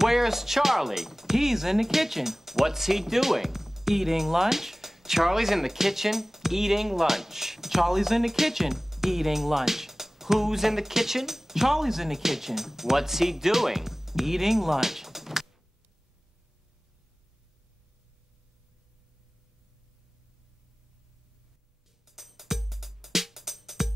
Where's Charlie? He's in the kitchen, What's he doing? eating lunch. Charlie's in the kitchen eating lunch. Charlie's in the kitchen, eating lunch. Who's in the kitchen? Charlie's in the kitchen, What's he doing? eating lunch.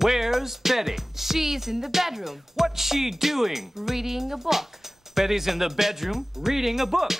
Where's Betty? She's in the bedroom, What's she doing? reading a book. Betty's in the bedroom reading a book.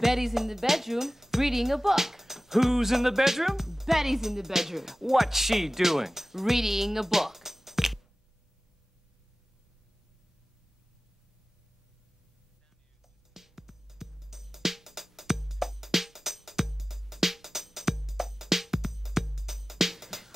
Betty's in the bedroom, reading a book. Who's in the bedroom? Betty's in the bedroom, What's she doing? reading a book.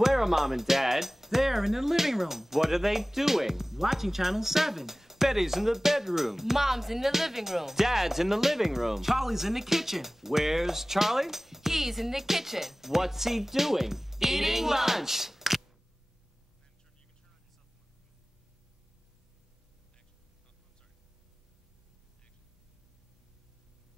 Where are mom and dad? They're in the living room, What are they doing? watching Channel 7. Betty's in the bedroom. Mom's in the living room. Dad's in the living room. Charlie's in the kitchen. Where's Charlie? He's in the kitchen, What's he doing? Eating lunch.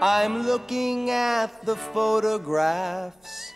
I'm looking at the photographs.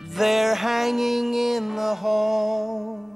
They're hanging in the hall.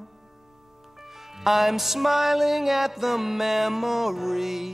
I'm smiling at the memories,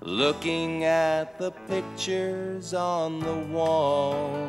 looking at the pictures on the wall.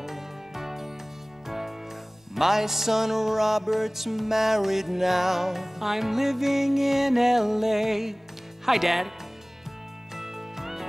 My son Robert's married now. I'm living in LA. Hi, Dad.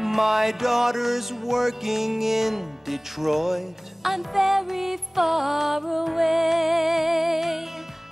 My daughter's working in Detroit. I'm very far away.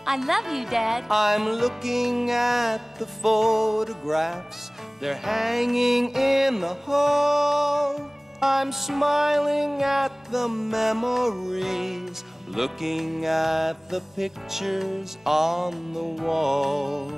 I love you, Dad. I'm looking at the photographs. They're hanging in the hall. I'm smiling at the memories, looking at the pictures on the wall.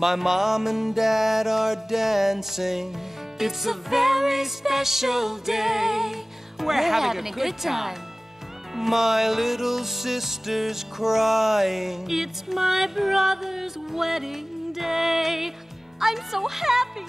My mom and dad are dancing. It's a very special day. We're, having, a good time. My little sister's crying. It's my brother's wedding day. I'm so happy.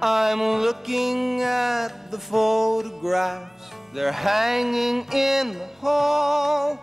I'm looking at the photographs. They're hanging in the hall.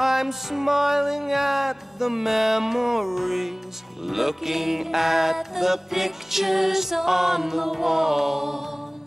I'm smiling at the memories, looking at the pictures on the wall.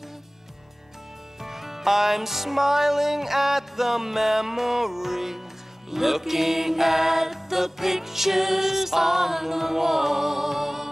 I'm smiling at the memories, looking at the pictures on the wall.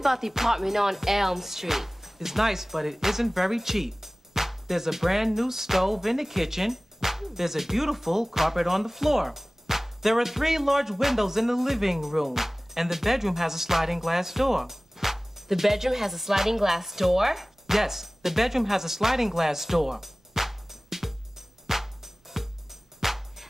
About the apartment on Elm Street. It's nice, but it isn't very cheap. There's a brand new stove in the kitchen. There's a beautiful carpet on the floor. There are three large windows in the living room, and the bedroom has a sliding glass door. The bedroom has a sliding glass door. Yes, the bedroom has a sliding glass door.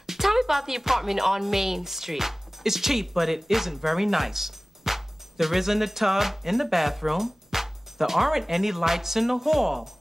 Tell me about the apartment on Main Street. It's cheap, but it isn't very nice. There isn't a tub in the bathroom. There aren't any lights in the hall.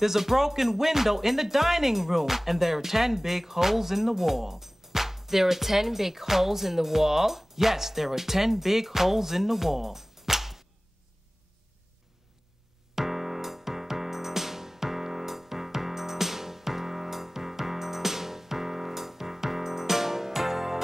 There's a broken window in the dining room, and there are 10 big holes in the wall. There are 10 big holes in the wall. Yes, there are 10 big holes in the wall.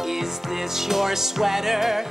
Is this your sweater?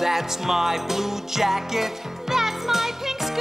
That's my blue jacket. That's my pink skirt.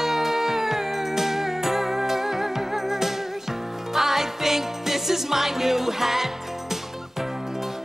I think this is my new hat.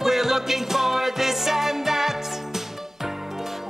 We're looking for this and that.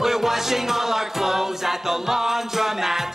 We're washing all our clothes at the laundromat.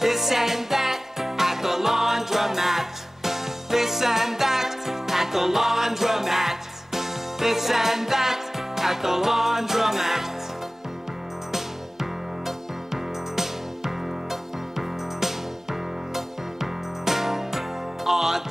This and that at the laundromat. This and that at the laundromat. This and that at the laundromat.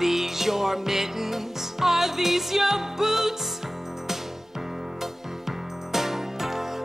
These your mittens? Are these your boots?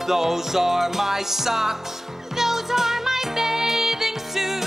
Those are my socks. Those are my bathing suits.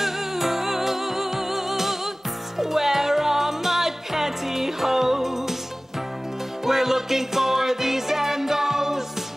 Where are my pantyhose? We're looking for these and those.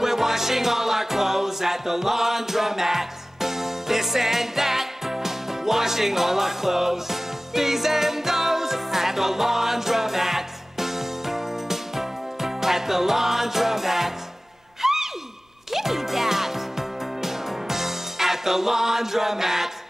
We're washing all our clothes at the laundromat. This and that. Washing all our clothes. At the laundromat. Hey, give me that. At the laundromat.